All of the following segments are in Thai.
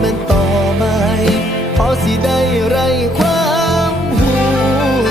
แม่นต่อไม้พอสิได้ไรความหู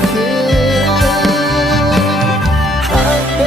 เสือหากเด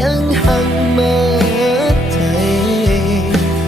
ยังหังเมื่อใจ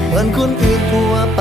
เหมือนคุณอื่นทั่วไป